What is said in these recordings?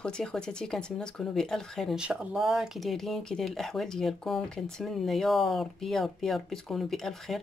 خوتي خواتاتي كنتمنى تكونوا بألف خير إن شاء الله. كي دايرين كي داير الأحوال ديالكم كنتمنى يا ربي يا ربي يا ربي تكونوا بألف خير.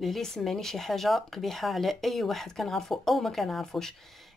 اللي يسمعني شي حاجة قبيحة على أي واحد كنعرفو أو ما كنعرفوش.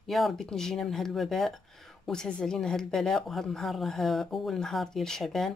يا ربي تنجينا من هذا الوباء وتهز علينا هذا البلاء وهذا النهار راه أول نهار ديال شعبان.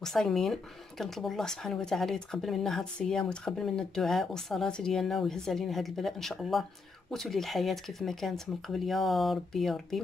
وصايمين. كنطلبوا الله سبحانه وتعالى يتقبل منا هذا الصيام ويتقبل منا الدعاء والصلاة ديالنا ويهز علينا هذا البلاء إن شاء الله. وتولي الحياة كيف ما كانت من قبل. يا ربي يا ربي.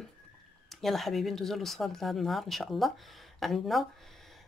يلا حبيبي ندوزو للوصفة هذا النهار إن شاء الله. عندنا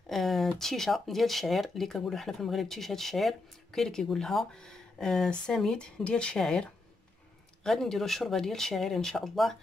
آه تيشه ديال الشعير اللي كنقولوا حنا في المغرب تيشه الشعير. وكاين اللي كيقول لها آه سميد ديال الشعير. غادي نديرو الشوربة ديال الشعير إن شاء الله.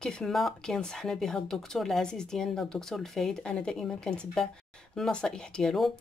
كيف ما كينصحنا بها الدكتور العزيز ديالنا الدكتور الفايد أنا دائما كنتبع النصائح ديالو.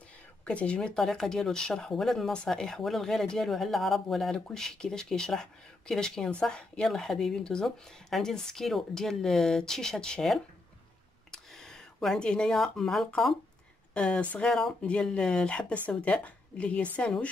وكتعجبني الطريقة ديالو الشرح ولا النصائح ولا الغيره ديالو على العرب ولا على كل شيء كيفاش كيشرح وكيفاش كينصح. يلا حبيبي ندوزو. عندي نص كيلو ديال التيشات الشعير وعندي هنايا معلقة آه، صغيرة ديال الحبة السوداء اللي هي السانوج.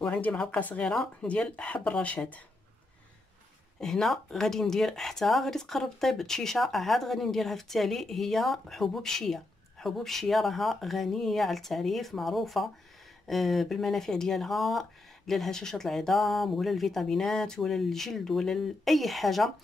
وعندي معلقة صغيرة ديال حب الرشاد. هنا غادي ندير حتى غادي تقرب طيب التشيشه عاد غادي نديرها في التالي هي حبوب الشيا حبوب الشيا راها غنية على التعريف معروفة آه، بالمنافع ديالها لا لهشاشه العظام ولا الفيتامينات ولا الجلد ولا أي حاجة.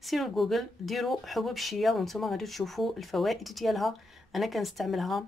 سيروا جوجل ديروا حبوب الشيا وأنتم غادي تشوفوا الفوائد ديالها. أنا كنستعملها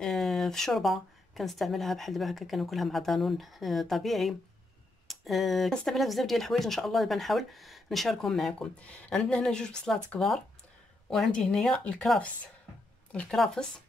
آه، في شوربة كنستعملها بحال دابا هكا كناكلها مع دانون آه، طبيعي. كنستعملها بزاف ديال الحوايج إن شاء الله. دابا نحاول نشاركهم معكم. عندنا هنا جوج بصلات كبار وعندي هنايا الكرافس. الكرافس.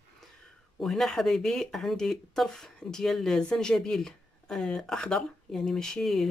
وهنا حبايبي عندي طرف ديال الزنجبيل آه، أخضر. يعني ماشي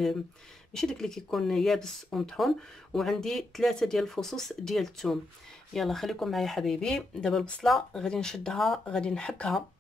ماشي داك اللي كيكون يابس ومطحون وعندي ثلاثة ديال الفصوص ديال الثوم يلا خليكم معايا حبايبي. دابا البصلة غادي نشدها غادي نحكها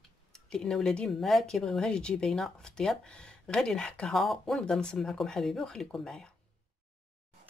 لأن ولادي ما كيبغيوهاش تجي باينة في الطياب. غادي نحكها ونبدأ نسمعكم حبايبي وخليكم معايا.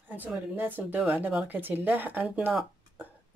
هانتوما البنات نبدأو على بركة الله. عندنا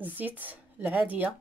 الزيت العادية.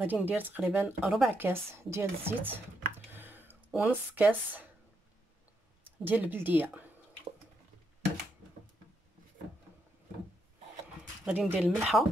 غادي ندير تقريبا ربع كاس ديال الزيت ونص كاس ديال البلدية. غادي ندير الملحة.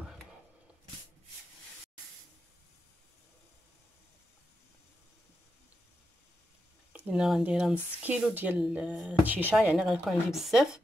لأن غندير نص كيلو ديال الشيشه يعني غيكون عندي بزاف.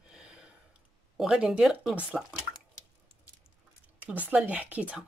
وغادي ندير البصلة. البصلة اللي حكيتها.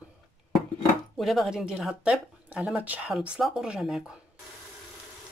ودابا غادي نديرها الطيب على ما تشحر البصلة ونرجع معكم.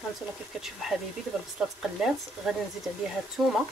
هانتوما كيف كتشوفوا حبايبي دابا البصلة تقلات غادي نزيد عليها الثومه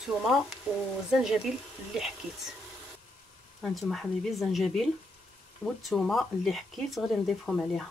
الثومه والزنجبيل اللي حكيت. هانتوما حبايبي الزنجبيل والثومه اللي حكيت غادي نضيفهم عليها.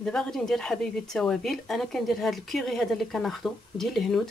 دابا غادي ندير حبايبي التوابل. أنا كندير هذا الكيغي هذا اللي كناخذو ديال الهنود.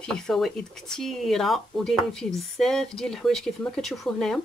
فيه فوائد كثيره ودايرين فيه بزاف ديال الحوايج كيف ما كتشوفوا هنايا.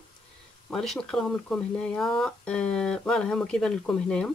معليش نقراهم لكم هنايا. آه فوالا هما كيبان لكم هنايا.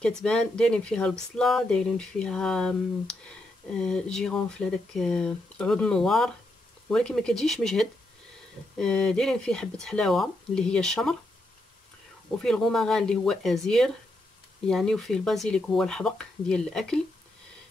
كتبان دايرين فيها البصلة دايرين فيها آه جيرونفل هذاك آه عود النوار. ولكن ما كتجيش مجهد. آه دايرين فيه حبة حلاوة اللي هي الشمر وفيه الغوماغان اللي هو أزير يعني وفيه ال basilic هو الحبق ديال الأكل.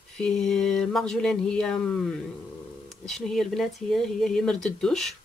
فيه ال marjolaine هي شنو هي البنات؟ هي هي هي مردقوش.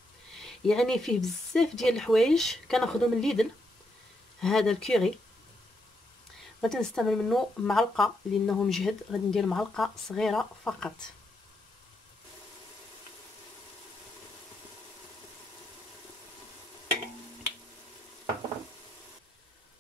يعني فيه بزاف ديال الحوايج كناخذو من ليدل. هذا الكيري. غادي نستعمل منه معلقة لأنه مجهد. غادي ندير معلقة صغيرة فقط.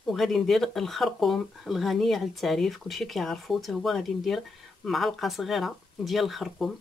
وغادي ندير الخرقوم الغني على التعريف. كلشي كيعرفو حتى هو غادي ندير معلقة صغيرة ديال الخرقوم.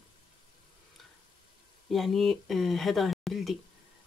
يعني آه هذا بلدي.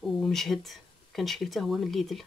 ومجهد كنشري حتى هو من ليدل.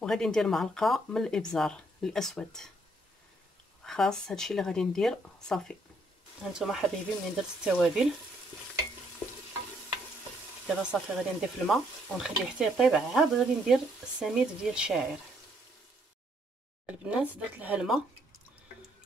وغادي ندير معلقة من الإبزار الأسود. خاص هادشي اللي غادي ندير صافي. هانتوما حبايبي ملي درت التوابل؟ دابا صافي غادي نضيف الماء ونخليه حتى يطيب. عاد غادي ندير السميد ديال الشعير البنات درت لها الماء.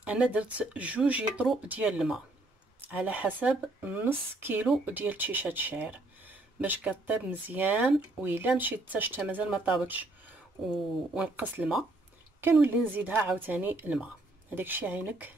أنا درت جوج يطرو ديال الماء. على حسب نص كيلو ديال تيشات الشعير باش كطيب مزيان وإلا مشيت حتى شتا مازال ما طابتش ونقص الماء. كنولي نزيدها عاوتاني الماء. هذاك الشيء عينك.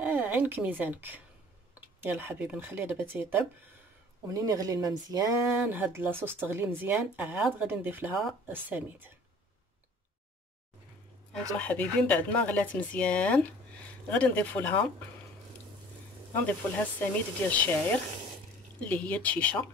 آه عينك ميزانك. يلا حبيبي نخليه دابا تيطيب ومنين يغلي الماء مزيان؟ هاد لاصوص تغلي مزيان. عاد غادي نضيف لها السميد. هانتوما حبيبي من بعد ما غلات مزيان غادي نضيفوا لها غنضيفوا لها السميد ديال الشعير اللي هي التشيشة.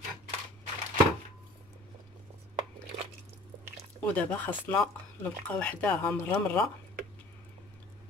ودابا خاصنا نبقى وحداها مرة مرة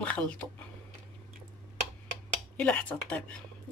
نخلطوا إلى حتى طيب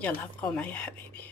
يلا بقاو معايا حبايبي.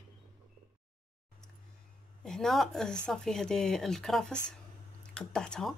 هنا صافي هذه الكرافس قطعتها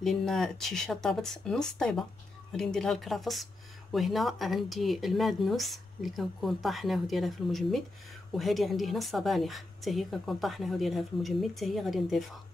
لأن التشيشه طابت نص طيبة. غادي ندير لها الكرافس. وهنا عندي المعدنوس اللي كنكون طاحناه ديالها في المجمد. وهذه عندي هنا الصبانخ. حتى هي كنكون طاحناه ديالها في المجمد حتى هي غادي نضيفها.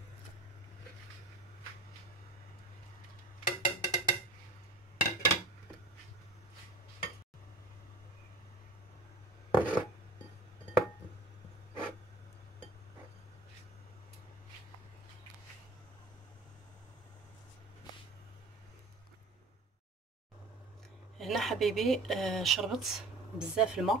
هنا حبيبي آه شربت بزاف الماء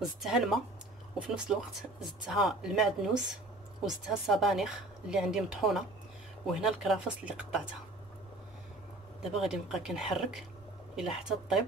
وزدتها الماء وفي نفس الوقت زدتها المعدنوس وزدتها الصبانخ اللي عندي مطحونة وهنا الكرافس اللي قطعتها. دابا غادي نبقى كنحرك إلى حتى طيب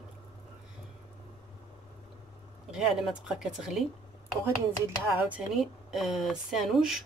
غير على ما تبقى كتغلي وغادي نزيد لها عاوتاني آه السانوج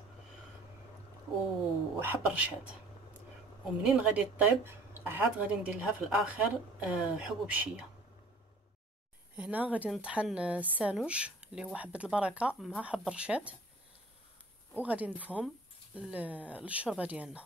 وحب الرشاد. ومنين غادي طيب عاد غادي ندير لها في الآخر آه، حبوب الشيه هنا غادي نطحن السانوج اللي هو حبة البركة مع حب الرشاد وغادي نضيفهم للشوربة ديالنا.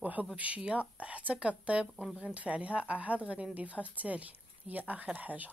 وحبوب الشيه حتى كطيب ونبغي نطفي عليها عاد غادي نضيفها في التالي. هي آخر حاجة.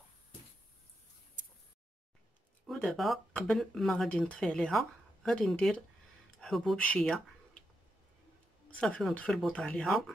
ودابا قبل ما غادي نطفي عليها غادي ندير حبوب الشيه صافي ونطفي البوطة عليها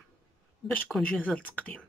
باش تكون جاهزة للتقديم.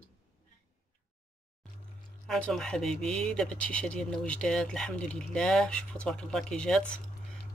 هانتوما حبايبي. دابا التشيشه ديالنا وجدات الحمد لله. شوفوا تبارك الله كي جات.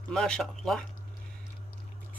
ما شاء الله.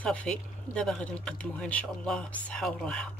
صافي. دابا غادي نقدموها إن شاء الله بالصحة والراحة.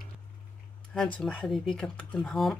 هانتوما حبايبي كنقدمها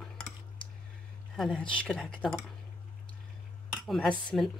على هذا الشكل هكذا. ومع السمن.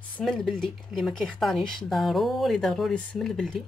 السمن البلدي اللي ما كيخطانيش. ضروري ضروري السمن البلدي.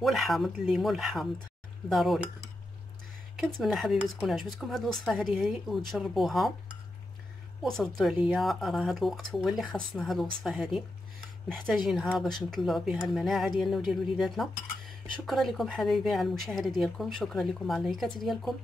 والحامض الليمون الحامض. ضروري. كنتمنى حبيبي تكون عجبتكم هذه الوصفة هذه وتجربوها. وتردوا عليا راه هذا الوقت هو اللي خاصنا هذه الوصفة هذه محتاجينها باش نطلعوا بها المناعه ديالنا وديال وليداتنا. شكرا لكم حبايبي على المشاهدة ديالكم شكرا لكم على اللايكات ديالكم.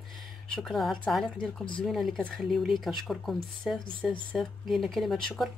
شكرا على التعليق ديالكم الزوينة اللي كتخليو لي كنشكركم بزاف بزاف بزاف. لأن كلمة الشكر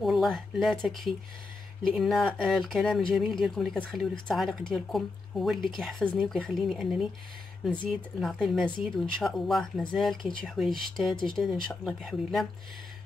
والله لا تكفي لأن آه، الكلام الجميل ديالكم اللي كتخليو لي في التعاليق ديالكم هو اللي كيحفزني وكيخليني أنني نزيد نعطي المزيد وإن شاء الله مازال كاين شي حوايج جداد جداد إن شاء الله بحول الله.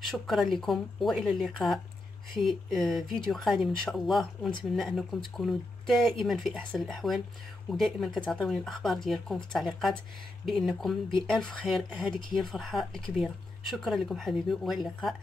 شكرا لكم وإلى اللقاء في آه، فيديو قادم إن شاء الله. ونتمنى أنكم تكونوا دائما في أحسن الأحوال ودائما كتعطيوني الأخبار ديالكم في التعليقات بإنكم بألف خير. هذيك هي الفرحة الكبيرة. شكرا لكم حبيبي وإلى اللقاء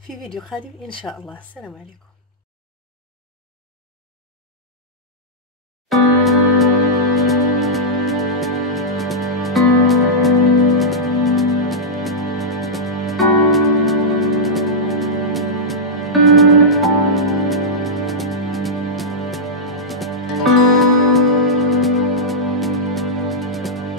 في فيديو قادم إن شاء الله. السلام عليكم.